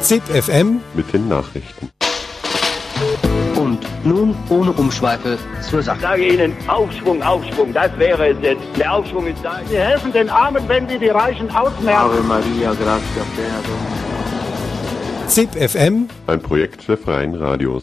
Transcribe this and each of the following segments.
ZIP FM mit den Nachrichten. Und nun ohne Umschweife zur Sache. Ich sage Ihnen, Aufschwung, Aufschwung, das wäre es jetzt. Der Aufschwung ist da. Wir helfen den Armen, wenn wir die Reichen ausmerken. Ave Maria, gratia plena ZIP FM, Ein Projekt der Freien Radios.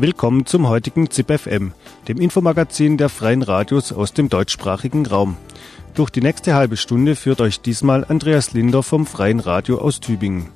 Willkommen zum heutigen ZIP-FM, dem Infomagazin der Freien Radios aus dem deutschsprachigen Raum. Durch die nächste halbe Stunde führt euch diesmal Andreas Linder vom Freien Radio aus Tübingen.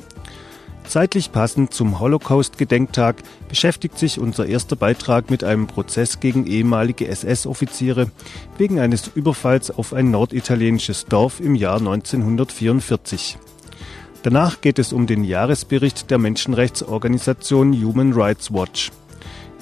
Zeitlich passend zum Holocaust-Gedenktag beschäftigt sich unser erster Beitrag mit einem Prozess gegen ehemalige SS-Offiziere wegen eines Überfalls auf ein norditalienisches Dorf im Jahr 1944. Danach geht es um den Jahresbericht der Menschenrechtsorganisation Human Rights Watch.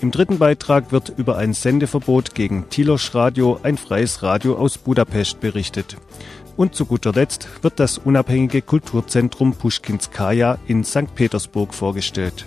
Im dritten Beitrag wird über ein Sendeverbot gegen Tilos Radio, ein freies Radio aus Budapest, berichtet. Und zu guter Letzt wird das unabhängige Kulturzentrum Puschkinskaya in St. Petersburg vorgestellt.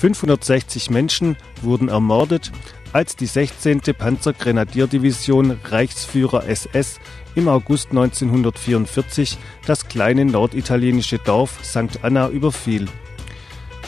»560 Menschen wurden ermordet, als die 16. Panzergrenadierdivision Reichsführer SS im August 1944 das kleine norditalienische Dorf St. Anna überfiel.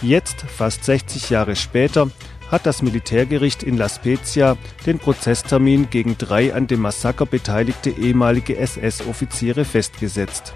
Jetzt, fast 60 Jahre später, hat das Militärgericht in La Spezia den Prozesstermin gegen drei an dem Massaker beteiligte ehemalige SS-Offiziere festgesetzt.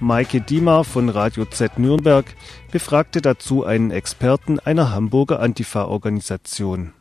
Maike Diemar von Radio Z Nürnberg befragte dazu einen Experten einer Hamburger Antifa-Organisation.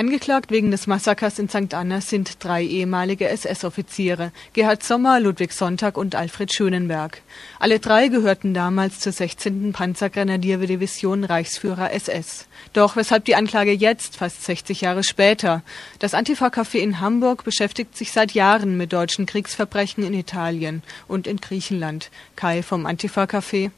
Angeklagt wegen des Massakers in St. Anna sind drei ehemalige SS-Offiziere, Gerhard Sommer, Ludwig Sonntag und Alfred Schönenberg. Alle drei gehörten damals zur 16. Panzergrenadierdivision Reichsführer SS. Doch weshalb die Anklage jetzt, fast 60 Jahre später? Das Antifa-Café in Hamburg beschäftigt sich seit Jahren mit deutschen Kriegsverbrechen in Italien und in Griechenland. Kai vom Antifa-Café.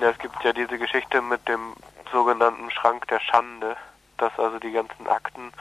Ja, es gibt ja diese Geschichte mit dem sogenannten Schrank der Schande, dass also die ganzen Akten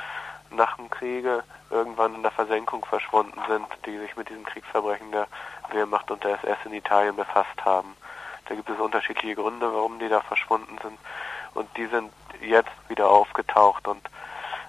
nach dem Kriege irgendwann in der Versenkung verschwunden sind, die sich mit diesen Kriegsverbrechen der Wehrmacht und der SS in Italien befasst haben. Da gibt es unterschiedliche Gründe, warum die da verschwunden sind. Und die sind jetzt wieder aufgetaucht und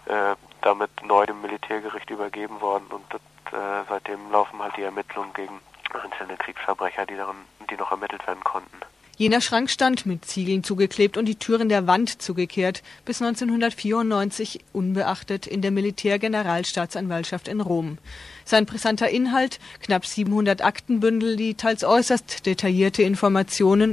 äh, damit neu dem Militärgericht übergeben worden. Und das, äh, seitdem laufen halt die Ermittlungen gegen einzelne Kriegsverbrecher, die daran, die noch ermittelt werden konnten. Jener Schrank stand mit Ziegeln zugeklebt und die Türen der Wand zugekehrt, bis 1994 unbeachtet in der Militärgeneralstaatsanwaltschaft in Rom. Sein brisanter Inhalt, knapp 700 Aktenbündel, die teils äußerst detaillierte Informationen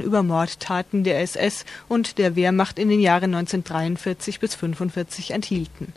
über Mordtaten der SS und der Wehrmacht in den Jahren 1943 bis 1945 enthielten.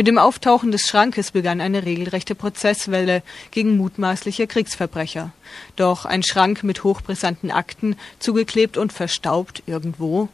Mit dem Auftauchen des Schrankes begann eine regelrechte Prozesswelle gegen mutmaßliche Kriegsverbrecher. Doch ein Schrank mit hochbrisanten Akten, zugeklebt und verstaubt irgendwo?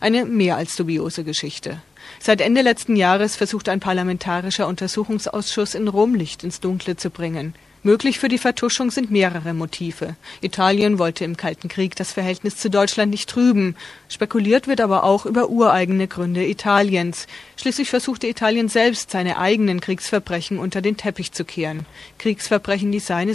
Eine mehr als dubiose Geschichte. Seit Ende letzten Jahres versucht ein parlamentarischer Untersuchungsausschuss in Rom Licht ins Dunkle zu bringen. Möglich für die Vertuschung sind mehrere Motive. Italien wollte im Kalten Krieg das Verhältnis zu Deutschland nicht trüben. Spekuliert wird aber auch über ureigene Gründe Italiens. Schließlich versuchte Italien selbst, seine eigenen Kriegsverbrechen unter den Teppich zu kehren. Kriegsverbrechen, die seine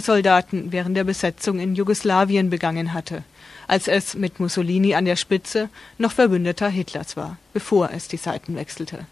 Soldaten während der Besetzung in Jugoslawien begangen hatte. Als es mit Mussolini an der Spitze noch Verbündeter Hitlers war, bevor es die Seiten wechselte.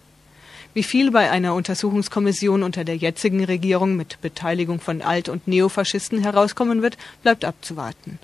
Wie viel bei einer Untersuchungskommission unter der jetzigen Regierung mit Beteiligung von Alt- und Neofaschisten herauskommen wird, bleibt abzuwarten.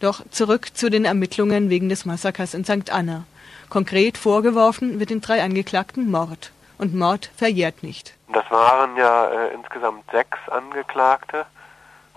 Doch zurück zu den Ermittlungen wegen des Massakers in St. Anna. Konkret vorgeworfen wird den drei Angeklagten Mord. Und Mord verjährt nicht. Das waren ja äh, insgesamt sechs Angeklagte.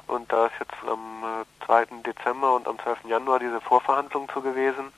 Und da ist jetzt am äh, 2. Dezember und am 12. Januar diese Vorverhandlung zu gewesen.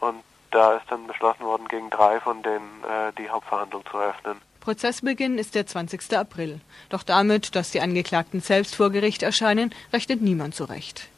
Und da ist dann beschlossen worden, gegen drei von denen äh, die Hauptverhandlung zu eröffnen. Prozessbeginn ist der 20. April. Doch damit, dass die Angeklagten selbst vor Gericht erscheinen, rechnet niemand zurecht.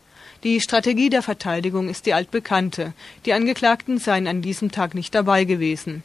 Die Strategie der Verteidigung ist die altbekannte. Die Angeklagten seien an diesem Tag nicht dabei gewesen.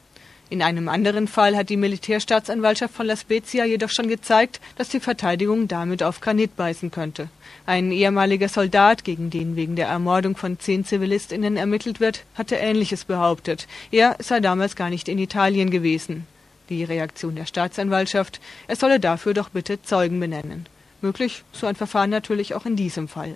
In einem anderen Fall hat die Militärstaatsanwaltschaft von La Spezia jedoch schon gezeigt, dass die Verteidigung damit auf Granit beißen könnte. Ein ehemaliger Soldat, gegen den wegen der Ermordung von zehn ZivilistInnen ermittelt wird, hatte Ähnliches behauptet. Er sei damals gar nicht in Italien gewesen. Die Reaktion der Staatsanwaltschaft, er solle dafür doch bitte Zeugen benennen. Möglich so ein Verfahren natürlich auch in diesem Fall.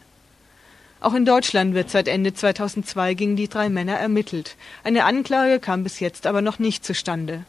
Auch in Deutschland wird seit Ende 2002 gegen die drei Männer ermittelt. Eine Anklage kam bis jetzt aber noch nicht zustande.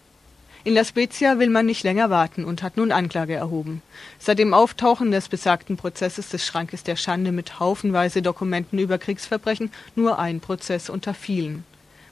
In La Spezia will man nicht länger warten und hat nun Anklage erhoben. Seit dem Auftauchen des besagten Prozesses des Schrankes der Schande mit haufenweise Dokumenten über Kriegsverbrechen nur ein Prozess unter vielen.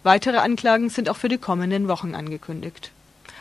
Weitere Anklagen sind auch für die kommenden Wochen angekündigt.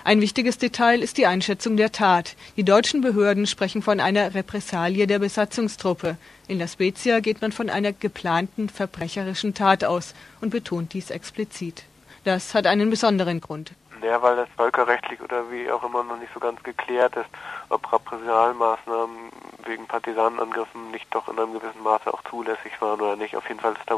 Ein wichtiges Detail ist die Einschätzung der Tat. Die deutschen Behörden sprechen von einer Repressalie der Besatzungstruppe. In La Spezia geht man von einer geplanten verbrecherischen Tat aus und betont dies explizit. Das hat einen besonderen Grund. Ja, weil das völkerrechtlich oder wie auch immer noch nicht so ganz geklärt ist, ob Repressalmaßnahmen wegen Partisanenangriffen nicht doch in einem gewissen Maße auch zulässig waren oder nicht. Auf jeden Fall ist da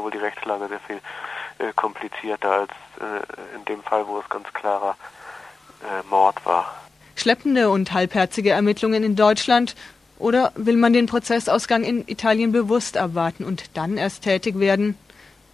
wohl die Rechtslage sehr viel äh, komplizierter als äh, in dem Fall, wo es ganz klarer äh, Mord war. Schleppende und halbherzige Ermittlungen in Deutschland oder will man den Prozessausgang in Italien bewusst abwarten und dann erst tätig werden?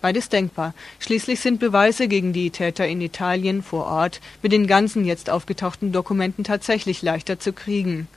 Beides denkbar. Schließlich sind Beweise gegen die Täter in Italien vor Ort mit den ganzen jetzt aufgetauchten Dokumenten tatsächlich leichter zu kriegen.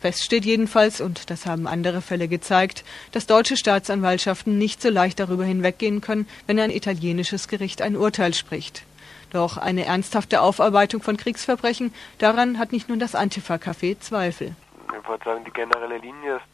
Fest steht jedenfalls, und das haben andere Fälle gezeigt, dass deutsche Staatsanwaltschaften nicht so leicht darüber hinweggehen können, wenn ein italienisches Gericht ein Urteil spricht. Doch eine ernsthafte Aufarbeitung von Kriegsverbrechen, daran hat nicht nur das Antifa-Café Zweifel. Ich würde sagen, die generelle Linie ist,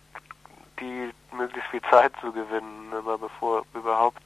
die möglichst viel Zeit zu gewinnen, immer bevor überhaupt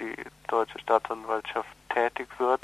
die deutsche Staatsanwaltschaft tätig wird.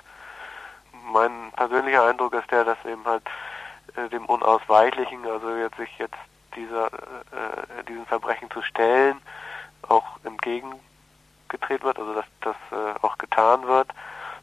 Mein persönlicher Eindruck ist der, dass eben halt äh, dem Unausweichlichen, also jetzt sich jetzt dieser, äh, diesen Verbrechen zu stellen, auch entgegengetreten wird, also dass das äh, auch getan wird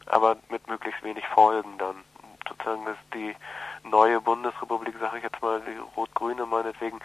aber mit möglichst wenig Folgen dann. Sozusagen ist die neue Bundesrepublik, sage ich jetzt mal, die rot-grüne meinetwegen,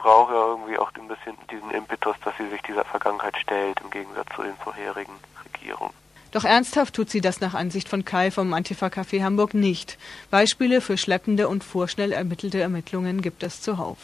braucht ja irgendwie auch ein bisschen diesen Impetus, dass sie sich dieser Vergangenheit stellt, im Gegensatz zu den vorherigen Regierungen. Doch ernsthaft tut sie das nach Ansicht von Kai vom Antifa-Café Hamburg nicht. Beispiele für schleppende und vorschnell ermittelte Ermittlungen gibt es zuhauf.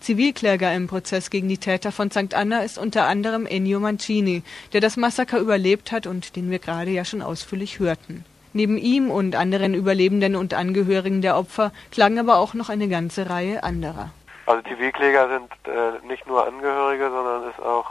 Zivilkläger im Prozess gegen die Täter von St. Anna ist unter anderem Ennio Mancini, der das Massaker überlebt hat und den wir gerade ja schon ausführlich hörten. Neben ihm und anderen Überlebenden und Angehörigen der Opfer klagen aber auch noch eine ganze Reihe anderer. Also Zivilkläger sind äh, nicht nur Angehörige, sondern ist auch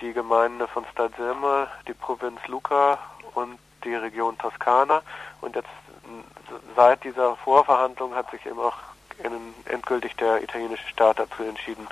die Gemeinde von Stazzema, die Provinz Lucca und die Region Toskana. Und jetzt seit dieser Vorverhandlung hat sich eben auch endgültig der italienische Staat dazu entschieden,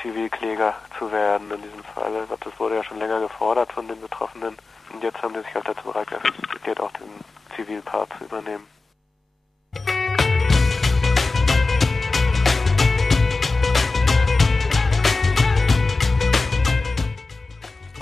Zivilkläger zu werden in diesem Fall. Das wurde ja schon länger gefordert von den Betroffenen. Und jetzt haben sie sich halt dazu bereit auch den Zivilpart zu übernehmen.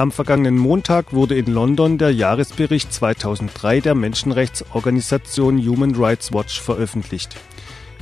Am vergangenen Montag wurde in London der Jahresbericht 2003 der Menschenrechtsorganisation Human Rights Watch veröffentlicht.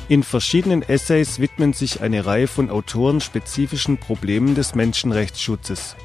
In verschiedenen Essays widmen sich eine Reihe von Autoren spezifischen Problemen des Menschenrechtsschutzes.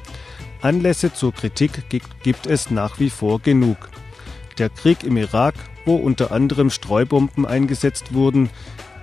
Anlässe zur Kritik gibt es nach wie vor genug. Der Krieg im Irak, wo unter anderem Streubomben eingesetzt wurden,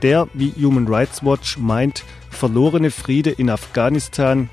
der, wie Human Rights Watch meint, verlorene Friede in Afghanistan,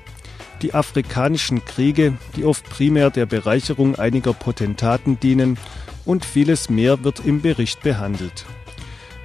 die afrikanischen Kriege, die oft primär der Bereicherung einiger Potentaten dienen, und vieles mehr wird im Bericht behandelt.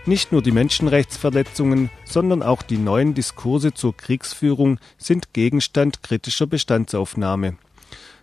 Nicht nur die Menschenrechtsverletzungen, sondern auch die neuen Diskurse zur Kriegsführung sind Gegenstand kritischer Bestandsaufnahme.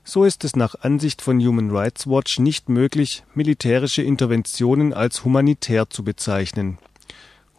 So ist es nach Ansicht von Human Rights Watch nicht möglich, militärische Interventionen als humanitär zu bezeichnen.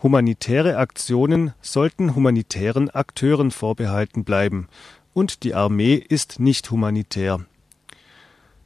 Humanitäre Aktionen sollten humanitären Akteuren vorbehalten bleiben, und die Armee ist nicht humanitär.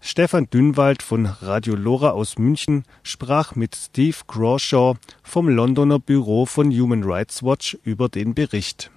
Stefan Dünnwald von Radio Lora aus München sprach mit Steve Crawshaw vom Londoner Büro von Human Rights Watch über den Bericht.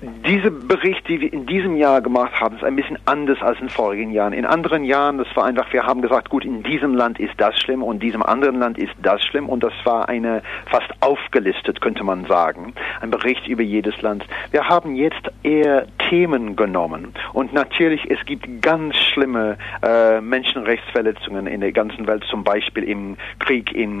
Diese Bericht, die wir in diesem Jahr gemacht haben, ist ein bisschen anders als in vorigen Jahren. In anderen Jahren, das war einfach, wir haben gesagt, gut, in diesem Land ist das schlimm und in diesem anderen Land ist das schlimm und das war eine fast aufgelistet, könnte man sagen, ein Bericht über jedes Land. Wir haben jetzt eher Themen genommen und natürlich, es gibt ganz schlimme äh, Menschenrechtsverletzungen in der ganzen Welt, zum Beispiel im Krieg in,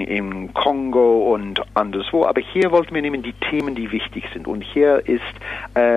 im Kongo und anderswo, aber hier wollten wir nehmen die Themen, die wichtig sind und hier ist äh,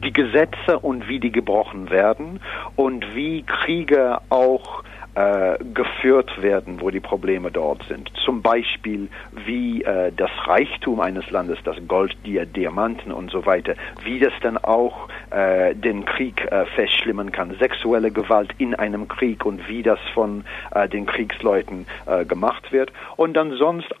die Gesetze und wie die gebrochen werden und wie Kriege auch äh, geführt werden, wo die Probleme dort sind. Zum Beispiel wie äh, das Reichtum eines Landes, das Gold, die Diamanten und so weiter, wie das dann auch äh, den Krieg äh, verschlimmern kann, sexuelle Gewalt in einem Krieg und wie das von äh, den Kriegsleuten äh, gemacht wird. Und dann sonst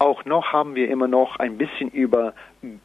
auch noch haben wir immer noch ein bisschen über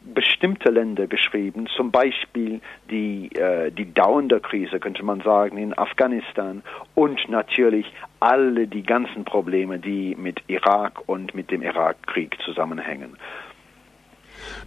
bestimmte Länder geschrieben, zum Beispiel die, äh, die dauernde Krise, könnte man sagen, in Afghanistan und natürlich alle die ganzen Probleme, die mit Irak und mit dem Irakkrieg zusammenhängen.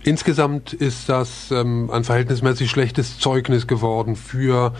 Insgesamt ist das ähm, ein verhältnismäßig schlechtes Zeugnis geworden für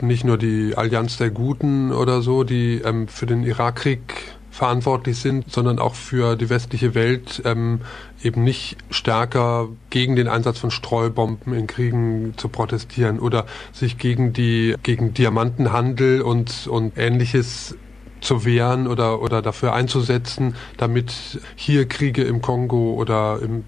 nicht nur die Allianz der Guten oder so, die ähm, für den Irakkrieg verantwortlich sind, sondern auch für die westliche Welt ähm, eben nicht stärker gegen den Einsatz von Streubomben in Kriegen zu protestieren oder sich gegen die gegen Diamantenhandel und und ähnliches zu wehren oder, oder dafür einzusetzen, damit hier Kriege im Kongo oder im,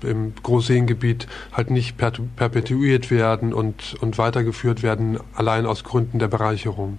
im Großseengebiet halt nicht perpetuiert werden und, und weitergeführt werden, allein aus Gründen der Bereicherung.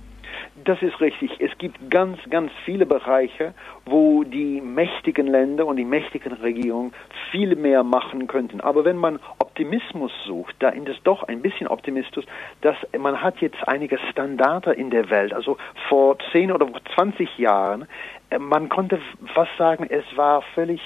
Das ist richtig. Es gibt ganz, ganz viele Bereiche, wo die mächtigen Länder und die mächtigen Regierungen viel mehr machen könnten. Aber wenn man Optimismus sucht, da ist es doch ein bisschen Optimismus, dass man hat jetzt einige Standarde in der Welt. Also vor 10 oder 20 Jahren äh, man konnte fast sagen, es war völlig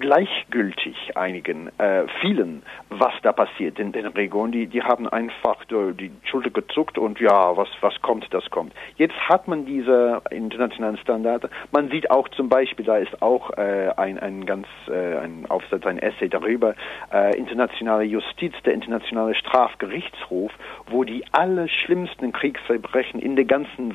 gleichgültig einigen, äh, vielen, was da passiert in den Regionen. Die, die haben einfach die Schulter gezuckt und ja, was, was kommt, das kommt. Jetzt hat man diese internationalen Standards. Man sieht auch zum Beispiel, da ist auch äh, ein, ein ganz äh, ein Aufsatz, ein Essay darüber, äh, internationale Justiz, der internationale Strafgerichtshof, wo die allerschlimmsten Kriegsverbrechen in der ganzen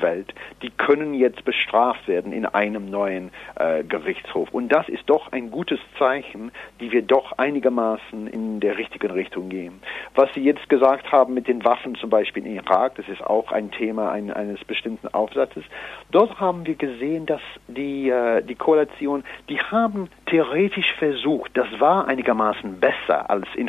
Welt, die können jetzt bestraft werden in einem neuen äh, Gerichtshof. Und das ist doch ein gutes Zeichen, die wir doch einigermaßen in der richtigen Richtung gehen. Was Sie jetzt gesagt haben mit den Waffen zum Beispiel in Irak, das ist auch ein Thema ein, eines bestimmten Aufsatzes. Dort haben wir gesehen, dass die, äh, die Koalition, die haben theoretisch versucht, das war einigermaßen besser als in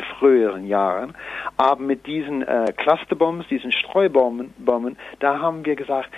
früheren Jahren, aber mit diesen äh, Clusterbombs, diesen Streubomben, Bomben, da haben wir gesagt,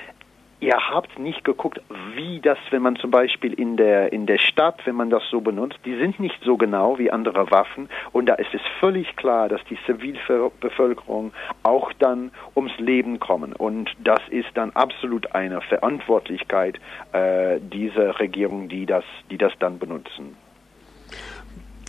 ihr habt nicht geguckt, wie das, wenn man zum Beispiel in der, in der Stadt, wenn man das so benutzt, die sind nicht so genau wie andere Waffen und da ist es völlig klar, dass die Zivilbevölkerung auch dann ums Leben kommen und das ist dann absolut eine Verantwortlichkeit äh, dieser Regierung, die das, die das dann benutzen.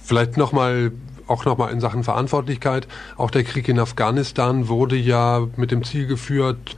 Vielleicht nochmal auch nochmal in Sachen Verantwortlichkeit. Auch der Krieg in Afghanistan wurde ja mit dem Ziel geführt,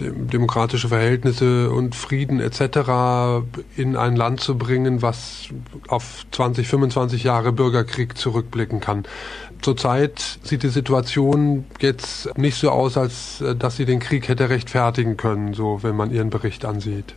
demokratische Verhältnisse und Frieden etc. in ein Land zu bringen, was auf 20, 25 Jahre Bürgerkrieg zurückblicken kann. Zurzeit sieht die Situation jetzt nicht so aus, als äh, dass sie den Krieg hätte rechtfertigen können, so wenn man ihren Bericht ansieht.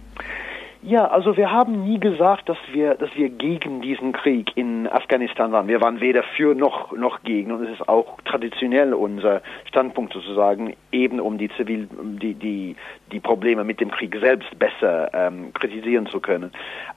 Ja, also wir haben nie gesagt, dass wir, dass wir gegen diesen Krieg in Afghanistan waren. Wir waren weder für noch, noch gegen und es ist auch traditionell unser Standpunkt sozusagen, eben um die Zivil, die, die, die Probleme mit dem Krieg selbst besser ähm, kritisieren zu können.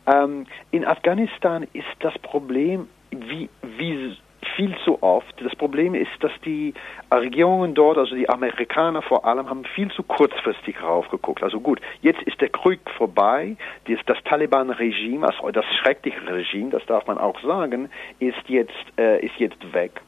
Ähm, in Afghanistan ist das Problem, wie, wie viel zu oft. Das Problem ist, dass die Regierungen dort, also die Amerikaner vor allem, haben viel zu kurzfristig raufgeguckt. Also gut, jetzt ist der Krieg vorbei, das, das Taliban-Regime, also das schreckliche Regime, das darf man auch sagen, ist jetzt, äh, ist jetzt weg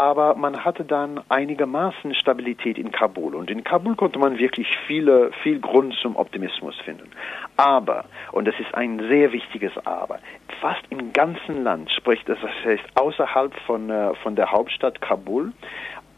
aber man hatte dann einigermaßen Stabilität in Kabul. Und in Kabul konnte man wirklich viele, viel Grund zum Optimismus finden. Aber, und das ist ein sehr wichtiges Aber, fast im ganzen Land, sprich, das heißt außerhalb von, äh, von der Hauptstadt Kabul,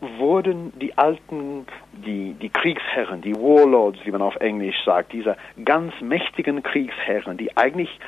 wurden die alten, die, die Kriegsherren, die Warlords, wie man auf Englisch sagt, diese ganz mächtigen Kriegsherren, die eigentlich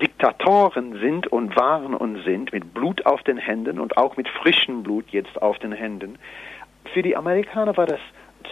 Diktatoren sind und waren und sind, mit Blut auf den Händen und auch mit frischem Blut jetzt auf den Händen, für die Amerikaner war das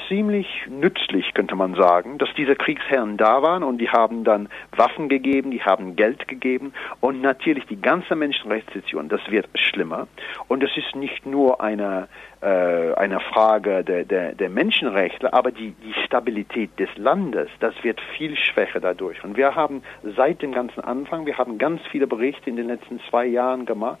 ziemlich nützlich, könnte man sagen, dass diese Kriegsherren da waren und die haben dann Waffen gegeben, die haben Geld gegeben und natürlich die ganze Menschenrechtssituation, das wird schlimmer. Und es ist nicht nur eine, äh, eine Frage der, der, der Menschenrechte, aber die, die Stabilität des Landes, das wird viel schwächer dadurch. Und wir haben seit dem ganzen Anfang, wir haben ganz viele Berichte in den letzten zwei Jahren gemacht,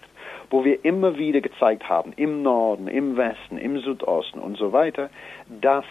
wo wir immer wieder gezeigt haben, im Norden, im Westen, im Südosten und so weiter, dass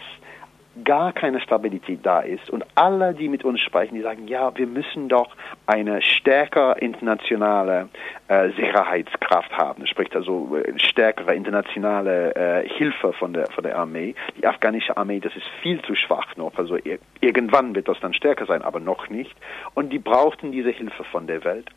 gar keine Stabilität da ist und alle, die mit uns sprechen, die sagen, ja, wir müssen doch eine stärker internationale äh, Sicherheitskraft haben, sprich also äh, stärkere internationale äh, Hilfe von der von der Armee. Die afghanische Armee, das ist viel zu schwach noch, also ir irgendwann wird das dann stärker sein, aber noch nicht. Und die brauchten diese Hilfe von der Welt.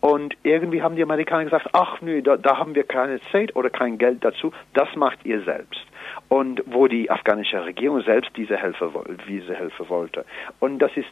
Und irgendwie haben die Amerikaner gesagt, ach nö, da, da haben wir keine Zeit oder kein Geld dazu, das macht ihr selbst und wo die afghanische Regierung selbst diese Hilfe, diese Hilfe wollte. Und das ist,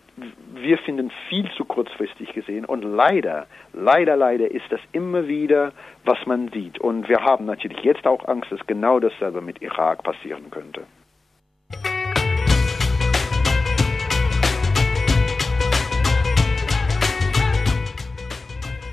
wir finden viel zu kurzfristig gesehen und leider, leider, leider ist das immer wieder, was man sieht. Und wir haben natürlich jetzt auch Angst, dass genau dasselbe mit Irak passieren könnte.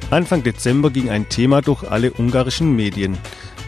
Anfang Dezember ging ein Thema durch alle ungarischen Medien.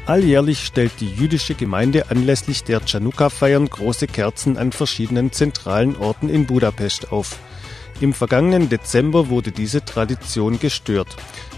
Alljährlich stellt die jüdische Gemeinde anlässlich der Chanukka-Feiern große Kerzen an verschiedenen zentralen Orten in Budapest auf. Im vergangenen Dezember wurde diese Tradition gestört.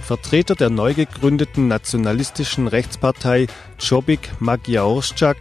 Vertreter der neu gegründeten nationalistischen Rechtspartei Jobbik Magyarország,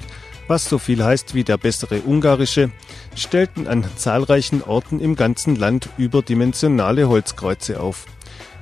was so viel heißt wie der bessere Ungarische, stellten an zahlreichen Orten im ganzen Land überdimensionale Holzkreuze auf.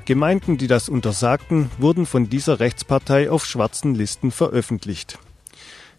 Gemeinden, die das untersagten, wurden von dieser Rechtspartei auf schwarzen Listen veröffentlicht.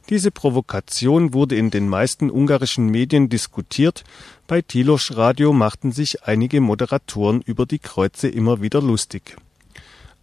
Diese Provokation wurde in den meisten ungarischen Medien diskutiert, bei Tilos Radio machten sich einige Moderatoren über die Kreuze immer wieder lustig.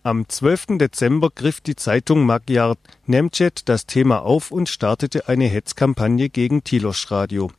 Am 12. Dezember griff die Zeitung Magyar Nemcet das Thema auf und startete eine Hetzkampagne gegen Tilos Radio.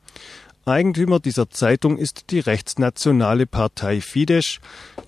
Eigentümer dieser Zeitung ist die rechtsnationale Partei Fidesz,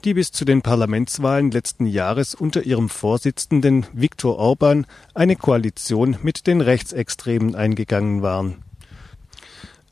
die bis zu den Parlamentswahlen letzten Jahres unter ihrem Vorsitzenden Viktor Orban eine Koalition mit den Rechtsextremen eingegangen waren.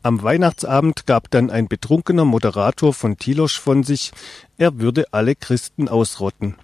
Am Weihnachtsabend gab dann ein betrunkener Moderator von Tilosch von sich, er würde alle Christen ausrotten.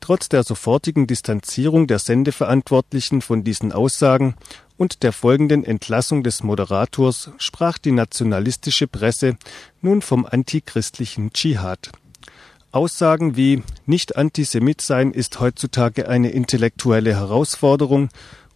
Trotz der sofortigen Distanzierung der Sendeverantwortlichen von diesen Aussagen und der folgenden Entlassung des Moderators sprach die nationalistische Presse nun vom antichristlichen Dschihad. Aussagen wie nicht Antisemit sein ist heutzutage eine intellektuelle Herausforderung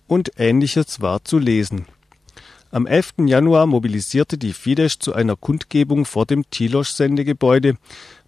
und ähnliches war zu lesen. Am 11. Januar mobilisierte die Fidesz zu einer Kundgebung vor dem Tilosch-Sendegebäude,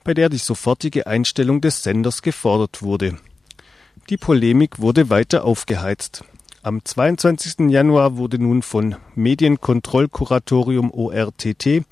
bei der die sofortige Einstellung des Senders gefordert wurde. Die Polemik wurde weiter aufgeheizt. Am 22. Januar wurde nun von Medienkontrollkuratorium ORTT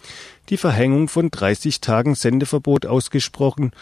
die Verhängung von 30 Tagen Sendeverbot ausgesprochen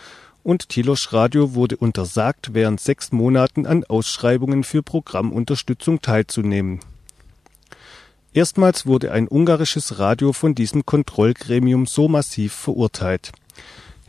und Tilosch Radio wurde untersagt, während sechs Monaten an Ausschreibungen für Programmunterstützung teilzunehmen. Erstmals wurde ein ungarisches Radio von diesem Kontrollgremium so massiv verurteilt.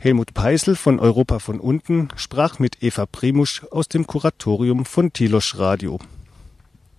Helmut Peisel von Europa von unten sprach mit Eva Primusch aus dem Kuratorium von Tilosch Radio.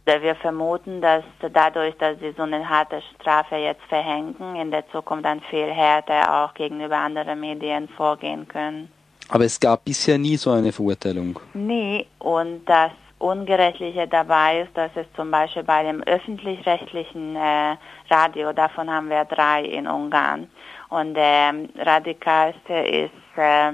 Wir vermuten, dass dadurch, dass sie so eine harte Strafe jetzt verhängen, in der Zukunft dann viel härter auch gegenüber anderen Medien vorgehen können. Aber es gab bisher nie so eine Verurteilung. Nie. Und das Ungerechtliche dabei ist, dass es zum Beispiel bei dem öffentlich-rechtlichen äh, Radio, davon haben wir drei in Ungarn. Und der ähm, radikalste ist, äh,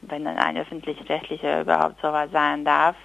wenn ein öffentlich-rechtlicher überhaupt sowas sein darf,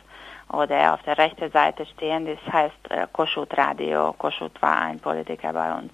oder auf der rechten Seite stehen, das heißt äh, Koschut Radio. Koschut war ein Politiker bei uns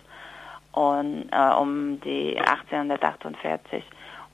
und äh, um die 1848.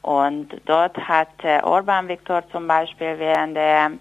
Und dort hat äh, Orban Viktor zum Beispiel, während er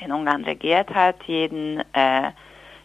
in Ungarn regiert hat, jeden, äh,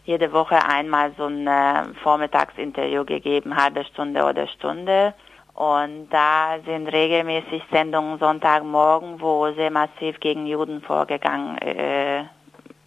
jede Woche einmal so ein äh, Vormittagsinterview gegeben, halbe Stunde oder Stunde. Und da sind regelmäßig Sendungen Sonntagmorgen, wo sehr massiv gegen Juden vorgegangen äh,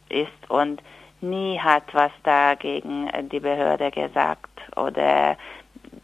ist und nie hat was dagegen die Behörde gesagt oder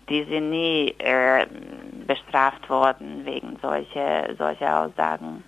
die sind nie äh, bestraft worden wegen solcher solche Aussagen.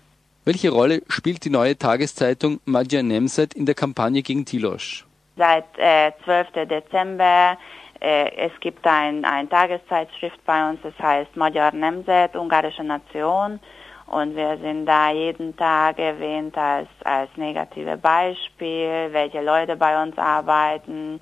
Welche Rolle spielt die neue Tageszeitung Madja Nemset in der Kampagne gegen Tilosch? Seit äh, 12. Dezember Äh, es gibt ein, ein Tageszeitschrift bei uns, das heißt Magyar Nemzet, Ungarische Nation. Und wir sind da jeden Tag erwähnt als, als negative Beispiel, welche Leute bei uns arbeiten,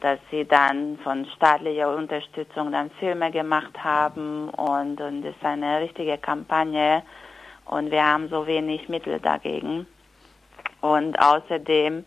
dass sie dann von staatlicher Unterstützung dann Filme gemacht haben und, und das ist eine richtige Kampagne und wir haben so wenig Mittel dagegen. Und außerdem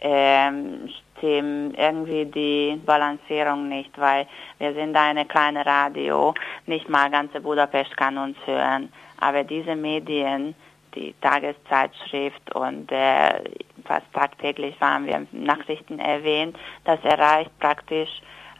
ähm, stimmt irgendwie die Balancierung nicht, weil wir sind eine kleine Radio, nicht mal ganze Budapest kann uns hören, aber diese Medien, die Tageszeitschrift und äh, fast tagtäglich waren wir Nachrichten erwähnt, das erreicht praktisch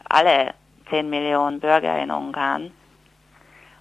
alle 10 Millionen Bürger in Ungarn.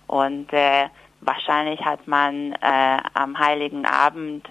Und äh, wahrscheinlich hat man äh, am Heiligen Abend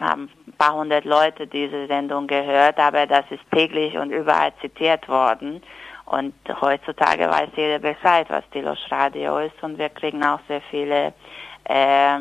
haben ein paar hundert Leute diese Sendung gehört, aber das ist täglich und überall zitiert worden. Und heutzutage weiß jeder Bescheid, was Tilos Radio ist und wir kriegen auch sehr viele äh,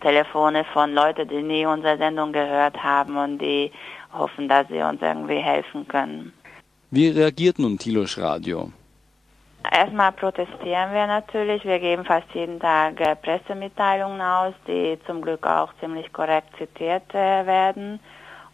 Telefone von Leuten, die nie unsere Sendung gehört haben und die hoffen, dass sie uns irgendwie helfen können. Wie reagiert nun Tilos Radio? Erstmal protestieren wir natürlich. Wir geben fast jeden Tag äh, Pressemitteilungen aus, die zum Glück auch ziemlich korrekt zitiert äh, werden.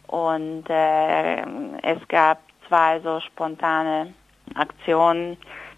Und äh, es gab zwei so spontane Aktionen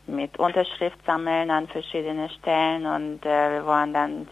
mit Unterschriftsammeln an verschiedene Stellen und äh, wir wollen dann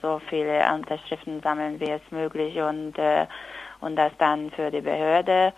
so viele Unterschriften sammeln wie es möglich und, äh, und das dann für die Behörde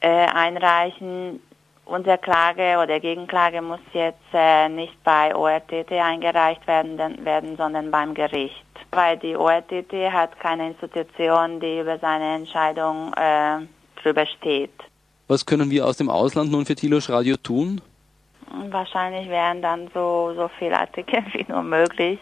äh, einreichen. Unsere Klage oder Gegenklage muss jetzt äh, nicht bei ORTT eingereicht werden, werden, sondern beim Gericht, weil die ORTT hat keine Institution, die über seine Entscheidung äh, drüber steht. Was können wir aus dem Ausland nun für Tilos Radio tun? Wahrscheinlich wären dann so, so viele Artikel wie nur möglich,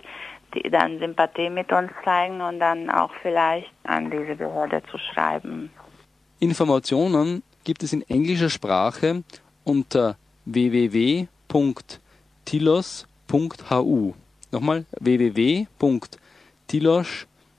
die dann Sympathie mit uns zeigen und dann auch vielleicht an diese Behörde zu schreiben. Informationen gibt es in englischer Sprache unter www.tilos.hu. Nochmal www.tilos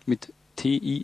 mit T-I-L-O-S.hu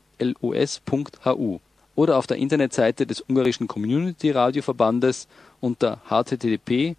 oder auf der Internetseite des ungarischen Community Radio Verbandes unter http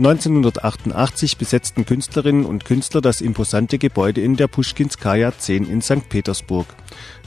1988 besetzten Künstlerinnen und Künstler das imposante Gebäude in der Puschkinskaja 10 in St. Petersburg.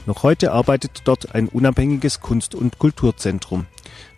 Noch heute arbeitet dort ein unabhängiges Kunst- und Kulturzentrum.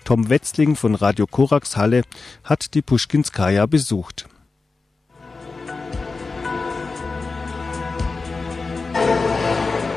Tom Wetzling von Radio Korax Halle hat die Puschkinskaja besucht.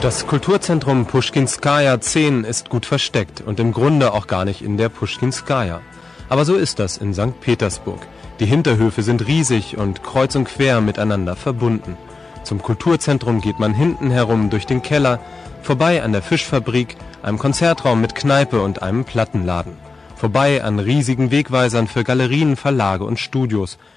Das Kulturzentrum Puschkinskaja 10 ist gut versteckt und im Grunde auch gar nicht in der Puschkinskaja. Aber so ist das in St. Petersburg. Die Hinterhöfe sind riesig und kreuz und quer miteinander verbunden. Zum Kulturzentrum geht man hinten herum durch den Keller, vorbei an der Fischfabrik, einem Konzertraum mit Kneipe und einem Plattenladen. Vorbei an riesigen Wegweisern für Galerien, Verlage und Studios,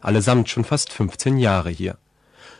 allesamt schon fast 15 Jahre hier.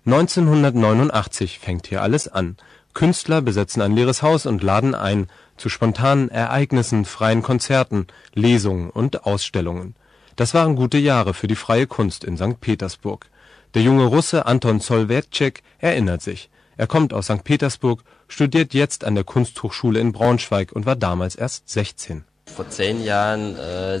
1989 fängt hier alles an. Künstler besetzen ein leeres Haus und laden ein zu spontanen Ereignissen, freien Konzerten, Lesungen und Ausstellungen. Das waren gute Jahre für die freie Kunst in St. Petersburg. Der junge Russe Anton Solwertschek erinnert sich. Er kommt aus St. Petersburg, studiert jetzt an der Kunsthochschule in Braunschweig und war damals erst 16. Vor zehn Jahren äh,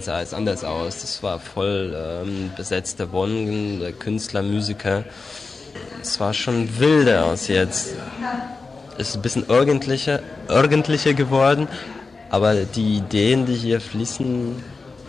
sah es anders aus. Das war voll ähm, besetzte Wohnungen, Künstler, Musiker. Es war schon wilder als jetzt. Es ist ein bisschen ordentlicher, ordentlicher geworden, aber die Ideen, die hier fließen,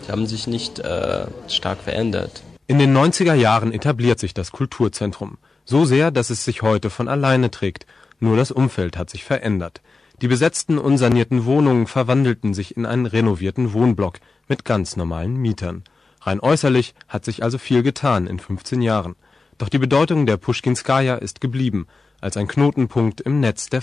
die haben sich nicht äh, stark verändert. In den 90er Jahren etabliert sich das Kulturzentrum. So sehr, dass es sich heute von alleine trägt. Nur das Umfeld hat sich verändert. Die besetzten, unsanierten Wohnungen verwandelten sich in einen renovierten Wohnblock mit ganz normalen Mietern. Rein äußerlich hat sich also viel getan in 15 Jahren. Doch die Bedeutung der Puschkinskaja ist geblieben, als ein Knotenpunkt im Netz der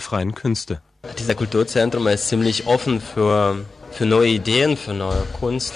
freien Künste. Dieser Kulturzentrum ist ziemlich offen für, für neue Ideen, für neue Kunst,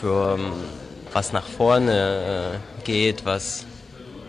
für ähm, was nach vorne äh, geht, was,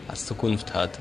was Zukunft hat.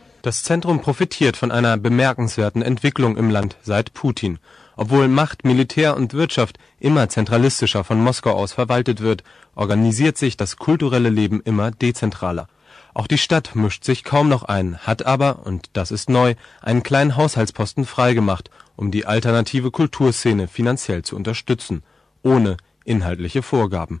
Das Zentrum profitiert von einer bemerkenswerten Entwicklung im Land seit Putin. Obwohl Macht, Militär und Wirtschaft immer zentralistischer von Moskau aus verwaltet wird, organisiert sich das kulturelle Leben immer dezentraler. Auch die Stadt mischt sich kaum noch ein, hat aber, und das ist neu, einen kleinen Haushaltsposten freigemacht, um die alternative Kulturszene finanziell zu unterstützen, ohne inhaltliche Vorgaben.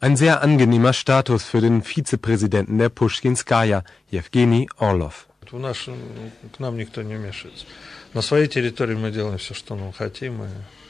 Ein sehr angenehmer Status für den Vizepräsidenten der Pushkinskaya, Jewgeni Orlov.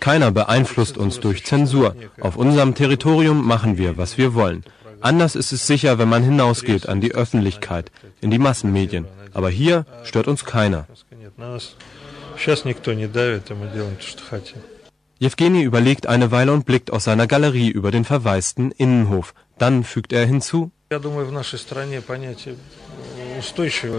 Keiner beeinflusst uns durch Zensur. Auf unserem Territorium machen wir, was wir wollen. Anders ist es sicher, wenn man hinausgeht an die Öffentlichkeit, in die Massenmedien. Aber hier stört uns keiner. Jewgeni überlegt eine Weile und blickt aus seiner Galerie über den verwaisten Innenhof. Dann fügt er hinzu.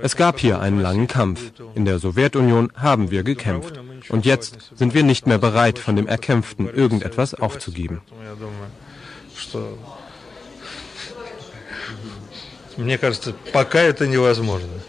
Es gab hier einen langen Kampf. In der Sowjetunion haben wir gekämpft. Und jetzt sind wir nicht mehr bereit, von dem Erkämpften irgendetwas aufzugeben. Мне кажется, пока это невозможно.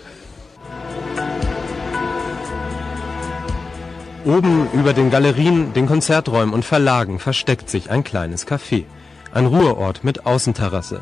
Oben über den Galerien, den Konzerträumen und Verlagen versteckt sich ein kleines Café. Ein Ruheort mit Außenterrasse.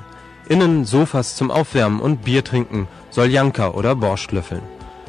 Innen Sofas zum Aufwärmen und Bier trinken, Soljanka oder Borscht löffeln.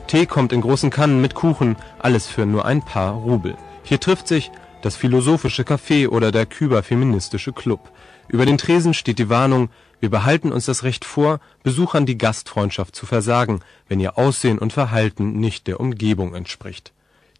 Tee kommt in großen Kannen mit Kuchen, alles für nur ein paar Rubel. Hier trifft sich das philosophische Café oder der Küber-feministische Club. Über den Tresen steht die Warnung, wir behalten uns das Recht vor, Besuchern die Gastfreundschaft zu versagen, wenn ihr Aussehen und Verhalten nicht der Umgebung entspricht.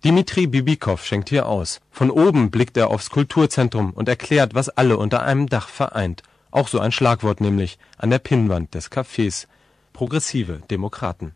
Dimitri Bibikow schenkt hier aus. Von oben blickt er aufs Kulturzentrum und erklärt, was alle unter einem Dach vereint. Auch so ein Schlagwort nämlich an der Pinnwand des Cafés. Progressive Demokraten.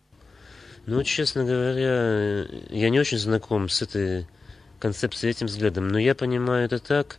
Ну, честно говоря, я не очень знаком с этой концепцией, этим взглядом, но я понимаю это так,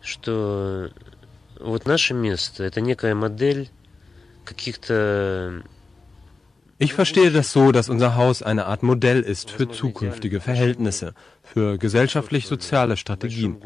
что вот наше место – это некая модель каких-то ich verstehe das so, dass unser Haus eine Art Modell ist für zukünftige Verhältnisse, für gesellschaftlich-soziale Strategien.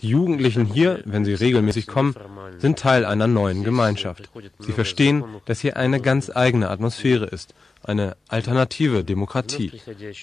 Die Jugendlichen hier, wenn sie regelmäßig kommen, sind Teil einer neuen Gemeinschaft. Sie verstehen, dass hier eine ganz eigene Atmosphäre ist, eine alternative Demokratie,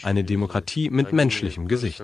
eine Demokratie mit menschlichem Gesicht.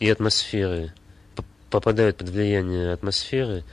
И атмосферы, попадают под влияние атмосферы,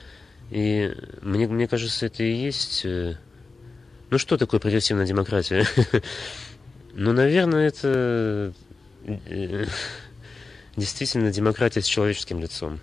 И мне, мне кажется, это и есть... Ну что такое прогрессивная демократия? ну, наверное, это действительно демократия с человеческим лицом.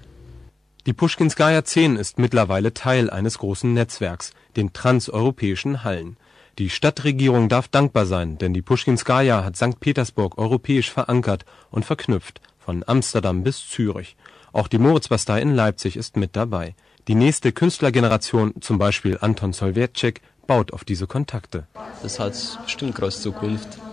Die Pushkinskaya 10 ist mittlerweile Teil eines großen Netzwerks, den transeuropäischen Hallen. Die Stadtregierung darf dankbar sein, denn die Pushkinskaya hat St. Petersburg europäisch verankert und verknüpft, von Amsterdam bis Zürich. Auch die Moritzbastei in Leipzig ist mit dabei. Die nächste Künstlergeneration, zum Beispiel Anton Solwertschek, baut auf diese Kontakte. Das hat bestimmt große Zukunft.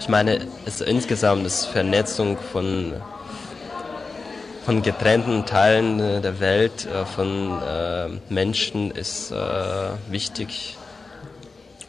Ich meine, es insgesamt ist Vernetzung von, von getrennten Teilen der Welt, äh, von äh, Menschen ist äh, wichtig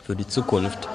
für die Zukunft.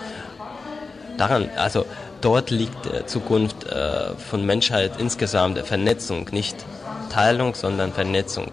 Daran, also dort liegt die Zukunft äh, von Menschheit insgesamt, der Vernetzung, nicht Teilung, sondern Vernetzung.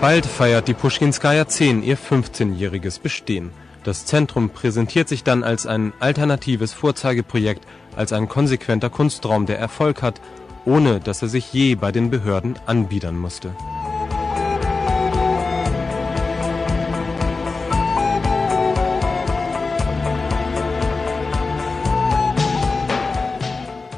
Bald feiert die Puschkinskaya 10 ihr 15-jähriges Bestehen. Das Zentrum präsentiert sich dann als ein alternatives Vorzeigeprojekt, als ein konsequenter Kunstraum, der Erfolg hat, ohne dass er sich je bei den Behörden anbiedern musste.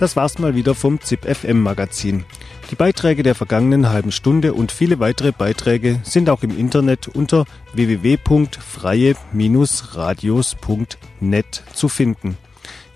Das war's mal wieder vom ZIP FM Magazin. Die Beiträge der vergangenen halben Stunde und viele weitere Beiträge sind auch im Internet unter www.freie-radios.net zu finden.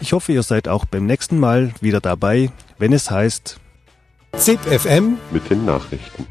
Ich hoffe, ihr seid auch beim nächsten Mal wieder dabei, wenn es heißt ZIP FM mit den Nachrichten.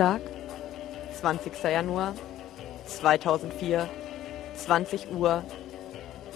Dienstag, 20. Januar 2004, 20 Uhr,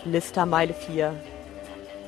Listermeile 4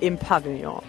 im Pavillon.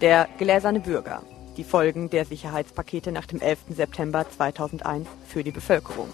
Der gläserne Bürger. Die Folgen der Sicherheitspakete nach dem 11. September 2001 für die Bevölkerung.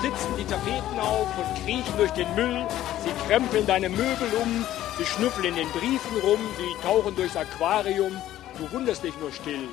Schlitzen die Tapeten auf und kriechen durch den Müll. Sie krempeln deine Möbel um. Sie schnüffeln in den Briefen rum. Sie tauchen durchs Aquarium. Du wunderst dich nur still.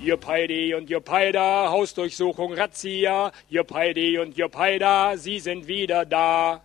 Jopaidi und Jopaida, Hausdurchsuchung, Razzia. Jopaidi und Jopaida, sie sind wieder da.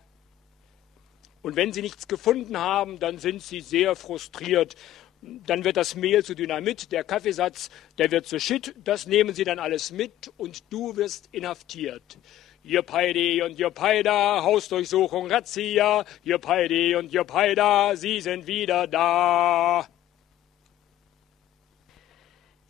Und wenn sie nichts gefunden haben, dann sind sie sehr frustriert. Dann wird das Mehl zu Dynamit, der Kaffeesatz, der wird zu Shit, das nehmen sie dann alles mit und du wirst inhaftiert. Jopaidi und Jopaida, Hausdurchsuchung, Razzia. Jopaidi und Jopaida, sie sind wieder da.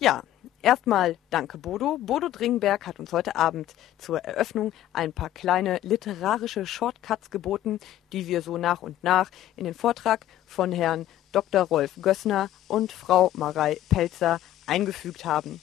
Ja, erstmal danke Bodo. Bodo Dringberg hat uns heute Abend zur Eröffnung ein paar kleine literarische Shortcuts geboten, die wir so nach und nach in den Vortrag von Herrn Dr. Rolf Gössner und Frau Marei Pelzer eingefügt haben.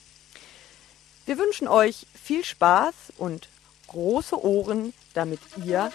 Wir wünschen euch viel Spaß und große Ohren, damit ihr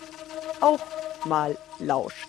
auch mal lauscht.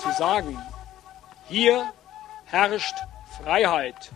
Zu sagen, hier herrscht Freiheit,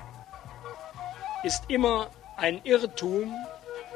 ist immer ein Irrtum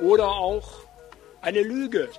oder auch eine Lüge.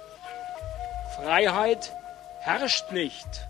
Freiheit herrscht nicht.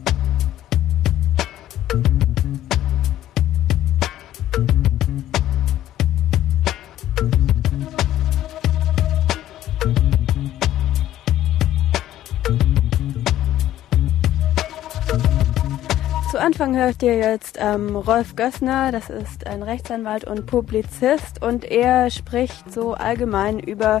Anfang hört ihr jetzt ähm, Rolf Gössner, das ist ein Rechtsanwalt und Publizist und er spricht so allgemein über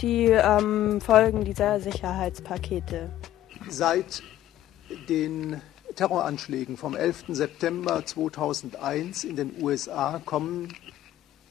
die ähm, Folgen dieser Sicherheitspakete. Seit den Terroranschlägen vom 11. September 2001 in den USA kommen,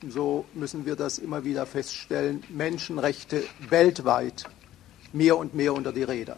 so müssen wir das immer wieder feststellen, Menschenrechte weltweit mehr und mehr unter die Räder.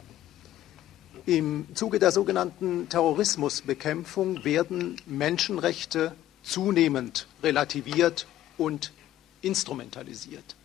Im Zuge der sogenannten Terrorismusbekämpfung werden Menschenrechte zunehmend relativiert und instrumentalisiert.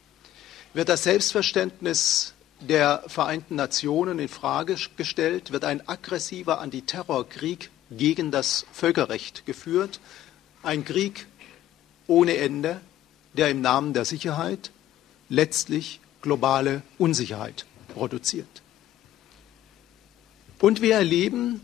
Wird das Selbstverständnis der Vereinten Nationen in Frage gestellt, wird ein aggressiver Antiterrorkrieg gegen das Völkerrecht geführt, ein Krieg ohne Ende, der im Namen der Sicherheit letztlich globale Unsicherheit produziert. Und wir erleben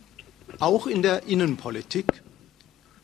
auch in der Innenpolitik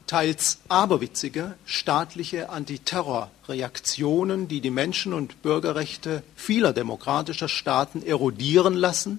teils aberwitzige staatliche Antiterrorreaktionen, die die Menschen- und Bürgerrechte vieler demokratischer Staaten erodieren lassen,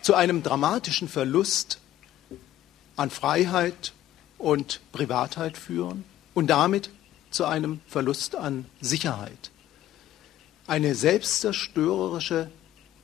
zu einem dramatischen Verlust an Freiheit und Privatheit führen und damit zu einem Verlust an Sicherheit. Eine selbstzerstörerische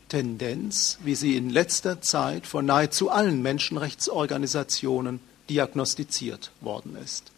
Tendenz, wie sie in letzter Zeit von nahezu allen Menschenrechtsorganisationen diagnostiziert worden ist.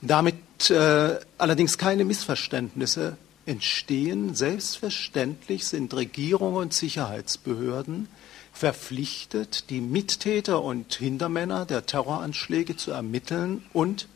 Damit äh, allerdings keine Missverständnisse entstehen. Selbstverständlich sind Regierungen und Sicherheitsbehörden verpflichtet, die Mittäter und Hintermänner der Terroranschläge zu ermitteln und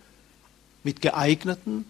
mit geeigneten,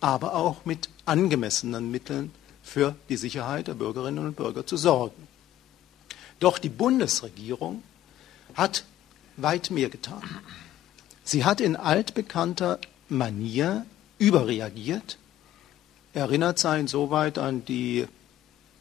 aber auch mit angemessenen Mitteln für die Sicherheit der Bürgerinnen und Bürger zu sorgen. Doch die Bundesregierung hat weit mehr getan. Sie hat in altbekannter Manier überreagiert, erinnert sei insoweit an die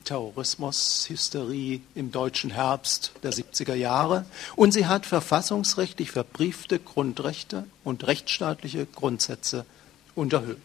Terrorismushysterie im deutschen Herbst der 70er Jahre und sie hat verfassungsrechtlich verbriefte Grundrechte und rechtsstaatliche Grundsätze unterhöhlt.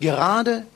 Gerade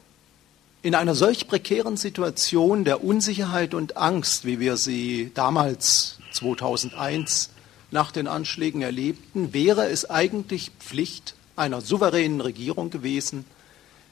in einer solch prekären Situation der Unsicherheit und Angst, wie wir sie damals 2001 nach den Anschlägen erlebten, wäre es eigentlich Pflicht einer souveränen Regierung gewesen,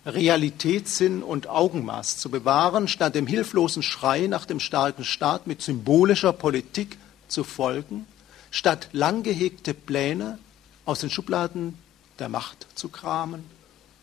Realitätssinn und Augenmaß zu bewahren, statt dem hilflosen Schrei nach dem starken Staat mit symbolischer Politik zu folgen statt lang gehegte Pläne aus den Schubladen der Macht zu kramen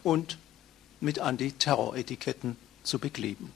und mit Antiterroretiketten zu bekleben.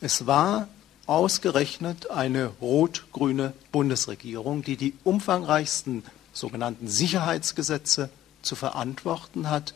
Es war ausgerechnet eine rot-grüne Bundesregierung, die die umfangreichsten sogenannten Sicherheitsgesetze zu verantworten hat,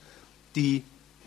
die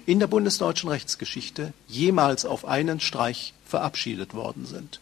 in der bundesdeutschen Rechtsgeschichte jemals auf einen Streich verabschiedet worden sind.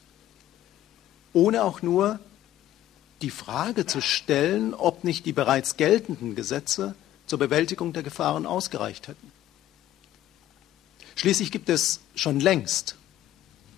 Ohne auch nur die Frage zu stellen, ob nicht die bereits geltenden Gesetze zur Bewältigung der Gefahren ausgereicht hätten. Schließlich gibt es schon längst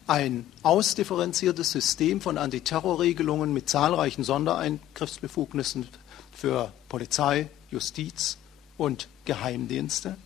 ein ausdifferenziertes System von Antiterrorregelungen mit zahlreichen Sondereingriffsbefugnissen für Polizei, Justiz und Geheimdienste.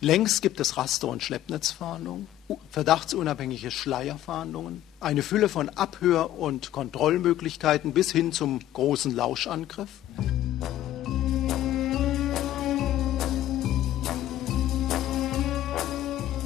Längst gibt es Raster- und Schleppnetzfahndungen, verdachtsunabhängige Schleierfahndungen, eine Fülle von Abhör- und Kontrollmöglichkeiten bis hin zum großen Lauschangriff.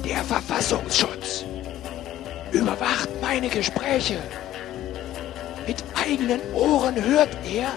Der Verfassungsschutz überwacht meine Gespräche. Mit eigenen Ohren hört er,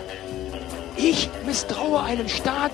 ich misstraue einem Staat,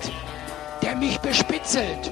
der mich bespitzelt.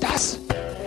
Das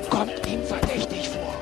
kommt ihm verdächtig vor.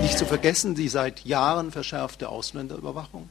Nicht zu vergessen die seit Jahren verschärfte Ausländerüberwachung.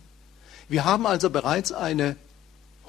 Wir haben also bereits eine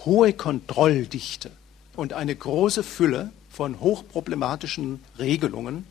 hohe Kontrolldichte und eine große Fülle von hochproblematischen Regelungen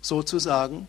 sozusagen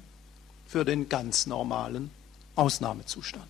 für den ganz normalen Ausnahmezustand.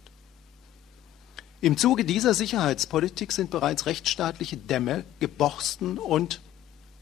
Im Zuge dieser Sicherheitspolitik sind bereits rechtsstaatliche Dämme geborsten und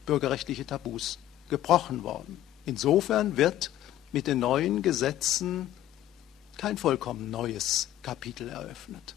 bürgerrechtliche Tabus gebrochen worden. Insofern wird mit den neuen Gesetzen kein vollkommen neues Kapitel eröffnet.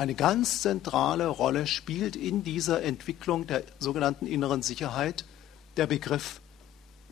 Eine ganz zentrale Rolle spielt in dieser Entwicklung der sogenannten inneren Sicherheit der Begriff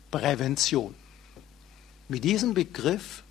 Prävention. Mit diesem Begriff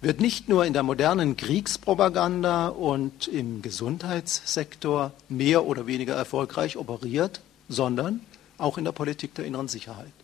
wird nicht nur in der modernen Kriegspropaganda und im Gesundheitssektor mehr oder weniger erfolgreich operiert, sondern auch in der Politik der inneren Sicherheit.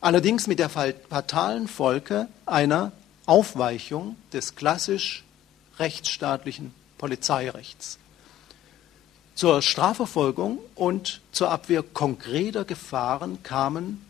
Allerdings mit der fatalen Folge einer Aufweichung des klassisch rechtsstaatlichen Polizeirechts. Zur Strafverfolgung und zur Abwehr konkreter Gefahren kamen,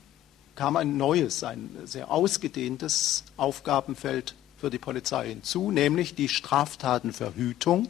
kam ein neues, ein sehr ausgedehntes Aufgabenfeld für die Polizei hinzu, nämlich die Straftatenverhütung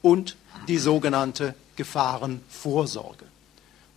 und die sogenannte Gefahrenvorsorge.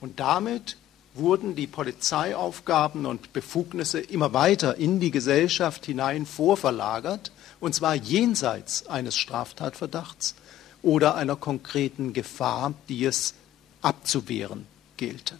Und damit wurden die Polizeiaufgaben und Befugnisse immer weiter in die Gesellschaft hinein vorverlagert, und zwar jenseits eines Straftatverdachts oder einer konkreten Gefahr, die es abzuwehren gelte.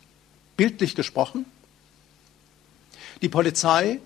Bildlich gesprochen, die Polizei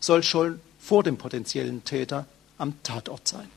soll schon vor dem potenziellen Täter am Tatort sein.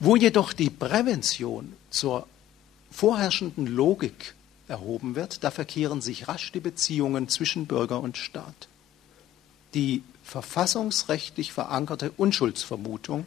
Wo jedoch die Prävention zur vorherrschenden Logik erhoben wird, da verkehren sich rasch die Beziehungen zwischen Bürger und Staat. Die verfassungsrechtlich verankerte Unschuldsvermutung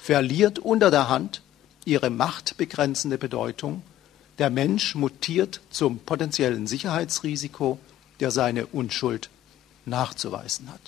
verliert unter der Hand ihre machtbegrenzende Bedeutung. Der Mensch mutiert zum potenziellen Sicherheitsrisiko, der seine Unschuld nachzuweisen hat.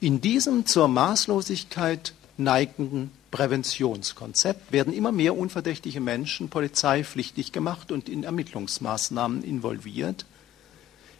In diesem zur Maßlosigkeit neigenden Präventionskonzept werden immer mehr unverdächtige Menschen polizeipflichtig gemacht und in Ermittlungsmaßnahmen involviert.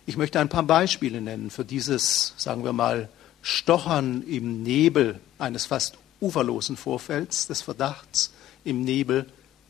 Ich möchte ein paar Beispiele nennen für dieses, sagen wir mal, Stochern im Nebel eines fast uferlosen Vorfelds des Verdachts, im Nebel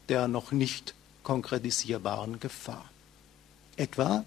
der noch nicht konkretisierbaren Gefahr. Etwa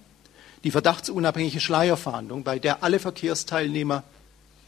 die verdachtsunabhängige Schleierfahndung, bei der alle Verkehrsteilnehmer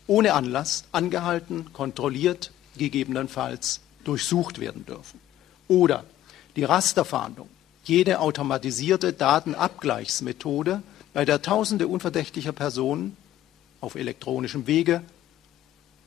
ohne Anlass angehalten, kontrolliert, gegebenenfalls durchsucht werden dürfen. Oder die Rasterfahndung, jede automatisierte Datenabgleichsmethode, bei der Tausende unverdächtiger Personen auf elektronischem Wege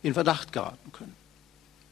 in Verdacht geraten können.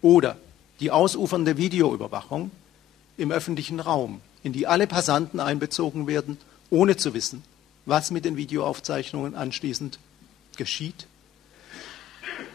Oder die ausufernde Videoüberwachung im öffentlichen Raum, in die alle Passanten einbezogen werden, ohne zu wissen, was mit den Videoaufzeichnungen anschließend geschieht.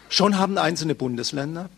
Schon haben einzelne Bundesländer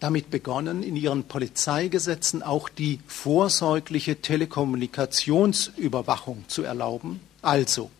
damit begonnen, in ihren Polizeigesetzen auch die vorsorgliche Telekommunikationsüberwachung zu erlauben. Also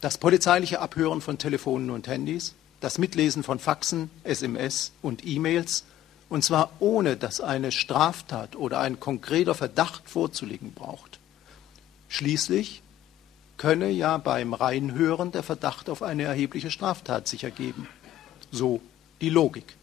das polizeiliche Abhören von Telefonen und Handys, das Mitlesen von Faxen, SMS und E-Mails, und zwar ohne dass eine Straftat oder ein konkreter Verdacht vorzulegen braucht. Schließlich könne ja beim Reinhören der Verdacht auf eine erhebliche Straftat sich ergeben. So die Logik.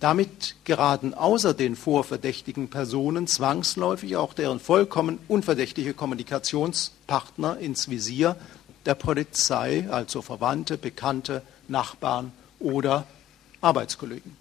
Damit geraten außer den vorverdächtigen Personen zwangsläufig auch deren vollkommen unverdächtige Kommunikationspartner ins Visier der Polizei, also Verwandte, Bekannte, Nachbarn oder Arbeitskollegen.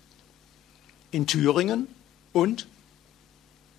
In Thüringen und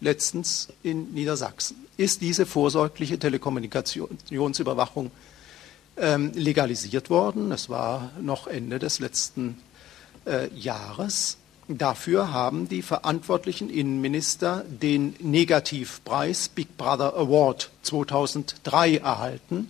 letztens in Niedersachsen ist diese vorsorgliche Telekommunikationsüberwachung ähm, legalisiert worden. Es war noch Ende des letzten äh, Jahres. Dafür haben die verantwortlichen Innenminister den Negativpreis Big Brother Award 2003 erhalten,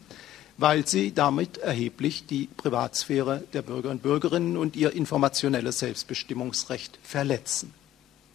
weil sie damit erheblich die Privatsphäre der Bürger und Bürgerinnen und ihr informationelles Selbstbestimmungsrecht verletzen.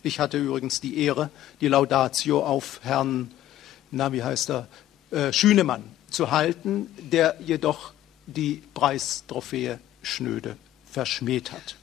Ich hatte übrigens die Ehre, die Laudatio auf Herrn, na wie heißt er, äh, Schünemann zu halten, der jedoch die Preistrophäe schnöde verschmäht hat.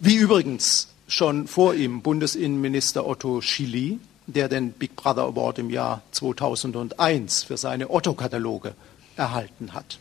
Wie übrigens schon vor ihm Bundesinnenminister Otto Schily, der den Big Brother Award im Jahr 2001 für seine Otto-Kataloge erhalten hat.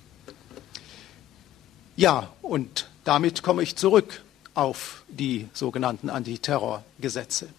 Ja, und damit komme ich zurück auf die sogenannten Antiterrorgesetze.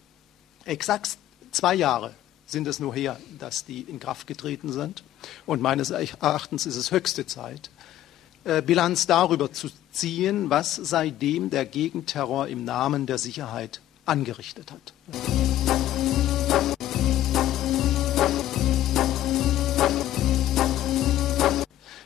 Exakt zwei Jahre sind es nur her, dass die in Kraft getreten sind. Und meines Erachtens ist es höchste Zeit, Bilanz darüber zu ziehen, was seitdem der Gegenterror im Namen der Sicherheit angerichtet hat.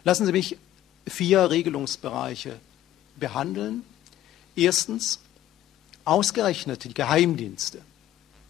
Lassen Sie mich vier Regelungsbereiche behandeln. Erstens, ausgerechnet die Geheimdienste,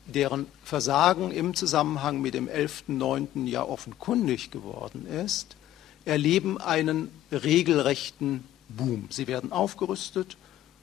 deren Versagen im Zusammenhang mit dem 11.9. ja offenkundig geworden ist, erleben einen regelrechten Boom. Sie werden aufgerüstet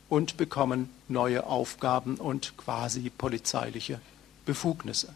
und bekommen neue Aufgaben und quasi polizeiliche Befugnisse.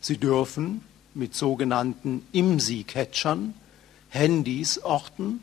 Sie dürfen mit sogenannten IMSI-Catchern Handys orten,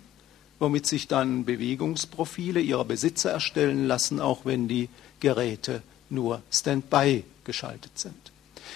womit sich dann Bewegungsprofile ihrer Besitzer erstellen lassen, auch wenn die Geräte nur Standby geschaltet sind.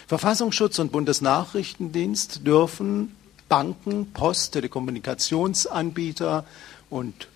Verfassungsschutz und Bundesnachrichtendienst dürfen Banken, Post, Telekommunikationsanbieter und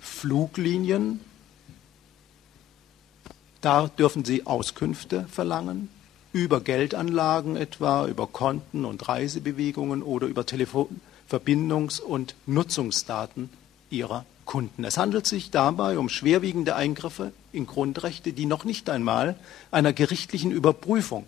Fluglinien. Da dürfen Sie Auskünfte verlangen über Geldanlagen etwa, über Konten und Reisebewegungen oder über Telefon Verbindungs- und Nutzungsdaten Ihrer Kunden. Es handelt sich dabei um schwerwiegende Eingriffe in Grundrechte, die noch nicht einmal einer gerichtlichen Überprüfung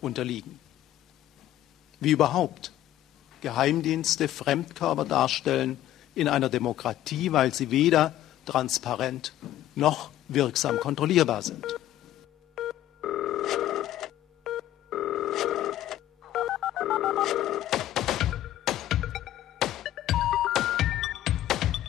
unterliegen. Wie überhaupt Geheimdienste Fremdkörper darstellen in einer Demokratie, weil sie weder transparent noch wirksam kontrollierbar sind.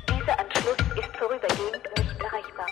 Dieser Anschluss ist vorübergehend nicht erreichbar.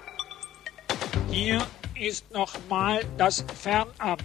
Hier ist nochmal das Fernamt.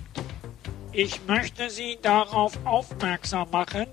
Ich möchte Sie darauf aufmerksam machen,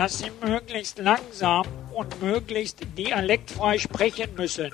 dass sie möglichst langsam und möglichst dialektfrei sprechen müssen.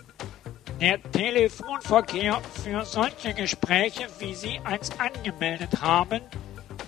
Der Telefonverkehr für solche Gespräche, wie Sie eins angemeldet haben,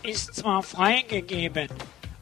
ist zwar freigegeben,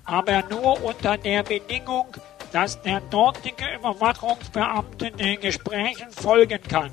aber nur unter der Bedingung, dass der dortige Überwachungsbeamte den Gesprächen folgen kann.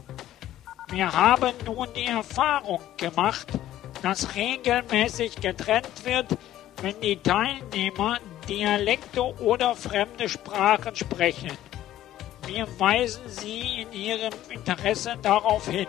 Wir haben nun die Erfahrung gemacht, dass regelmäßig getrennt wird, wenn die Teilnehmer Dialekte oder fremde Sprachen sprechen. Wir weisen Sie in Ihrem Interesse darauf hin.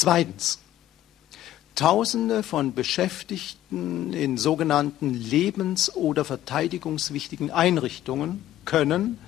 Zweitens. Tausende von Beschäftigten in sogenannten lebens- oder verteidigungswichtigen Einrichtungen können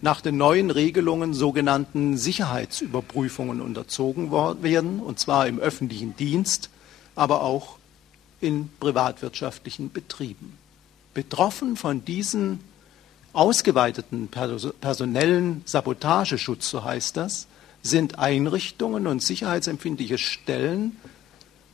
nach den neuen Regelungen sogenannten Sicherheitsüberprüfungen unterzogen werden, und zwar im öffentlichen Dienst aber auch in privatwirtschaftlichen Betrieben. Betroffen von diesen ausgeweiteten personellen Sabotageschutz, so heißt das, sind Einrichtungen und sicherheitsempfindliche Stellen,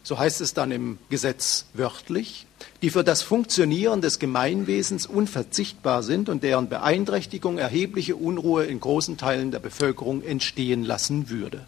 so heißt es dann im Gesetz wörtlich, die für das Funktionieren des Gemeinwesens unverzichtbar sind und deren Beeinträchtigung erhebliche Unruhe in großen Teilen der Bevölkerung entstehen lassen würde.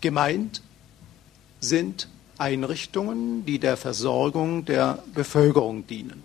Gemeint sind Einrichtungen, die der Versorgung der Bevölkerung dienen,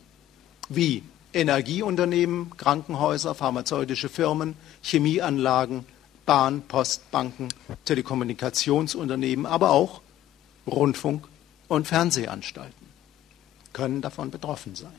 wie Energieunternehmen, Krankenhäuser, pharmazeutische Firmen, Chemieanlagen, Bahn, Post, Banken, Telekommunikationsunternehmen, aber auch Rundfunk- und Fernsehanstalten können davon betroffen sein.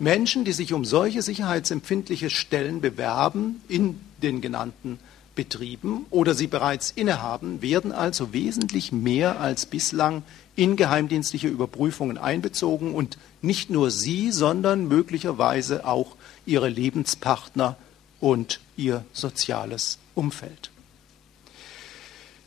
Menschen, die sich um solche sicherheitsempfindliche Stellen bewerben in den genannten Betrieben oder sie bereits innehaben, werden also wesentlich mehr als bislang in geheimdienstliche Überprüfungen einbezogen und nicht nur sie, sondern möglicherweise auch ihre Lebenspartner und ihr soziales Umfeld.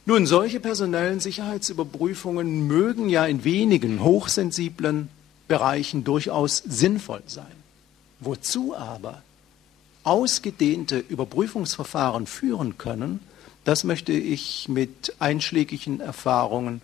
Nun, solche personellen Sicherheitsüberprüfungen mögen ja in wenigen hochsensiblen Bereichen durchaus sinnvoll sein. Wozu aber ausgedehnte Überprüfungsverfahren führen können, das möchte ich mit einschlägigen Erfahrungen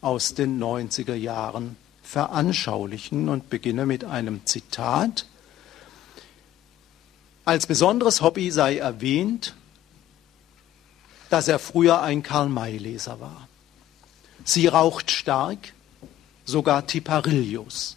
aus den 90er Jahren veranschaulichen und beginne mit einem Zitat. Als besonderes Hobby sei erwähnt, dass er früher ein Karl-May-Leser war. Sie raucht stark, sogar Tiparillos.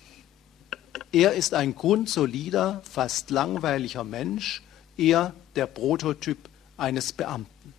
Er ist ein grundsolider, fast langweiliger Mensch, eher der Prototyp eines Beamten.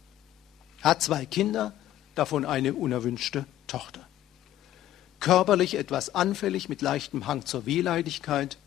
Hat zwei Kinder, davon eine unerwünschte Tochter. Körperlich etwas anfällig mit leichtem Hang zur Wehleidigkeit.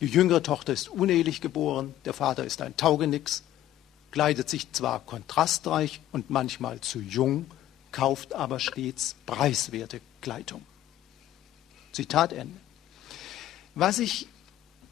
Die jüngere Tochter ist unehelich geboren, der Vater ist ein Taugenix, kleidet sich zwar kontrastreich und manchmal zu jung, kauft aber stets preiswerte Kleidung. Zitat Ende. Was ich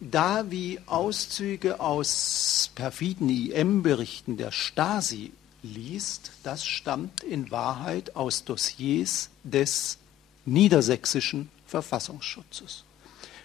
da wie Auszüge aus perfiden IM-Berichten der Stasi liest, das stammt in Wahrheit aus Dossiers des niedersächsischen Verfassungsschutzes.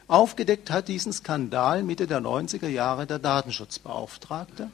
Aufgedeckt hat diesen Skandal Mitte der 90er Jahre der Datenschutzbeauftragte.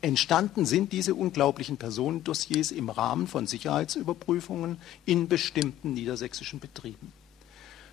Entstanden sind diese unglaublichen Personendossiers im Rahmen von Sicherheitsüberprüfungen in bestimmten niedersächsischen Betrieben.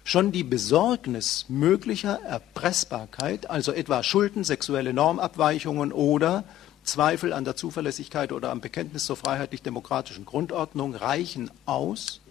Schon die Besorgnis möglicher Erpressbarkeit, also etwa Schulden, sexuelle Normabweichungen oder Zweifel an der Zuverlässigkeit oder am Bekenntnis zur freiheitlich-demokratischen Grundordnung reichen aus,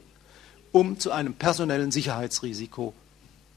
um zu einem personellen Sicherheitsrisiko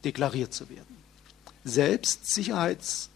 deklariert zu werden. Selbst Sicherheits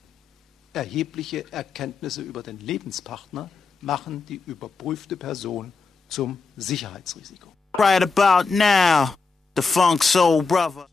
erhebliche Erkenntnisse über den Lebenspartner machen die überprüfte Person zum Sicherheitsrisiko. Right about now, the Funk Soul Brother.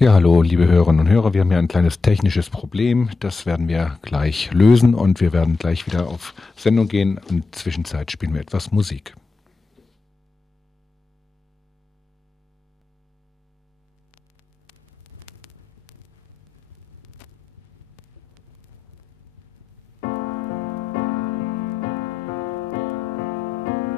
Ja, hallo, liebe Hörerinnen und Hörer. Wir haben hier ein kleines technisches Problem. Das werden wir gleich lösen und wir werden gleich wieder auf Sendung gehen. Und zwischenzeit spielen wir etwas Musik.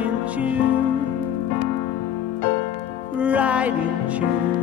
in tune, right in tune.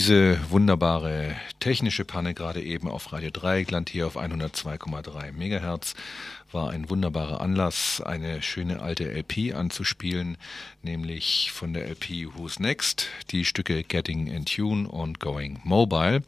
Diese wunderbare technische Panne gerade eben auf Radio Dreieckland hier auf 102,3 Megahertz war ein wunderbarer Anlass, eine schöne alte LP anzuspielen, nämlich von der LP Who's Next, die Stücke Getting in Tune und Going Mobile.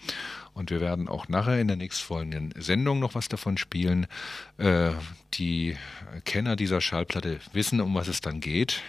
Und wir werden auch nachher in der nächstfolgenden Sendung noch was davon spielen. Äh, die Kenner dieser Schallplatte wissen, um was es dann geht.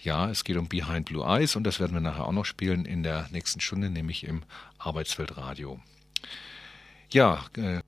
Ja, es geht um Behind Blue Eyes und das werden wir nachher auch noch spielen in der nächsten Stunde, nämlich im Arbeitsfeldradio. Ja, äh,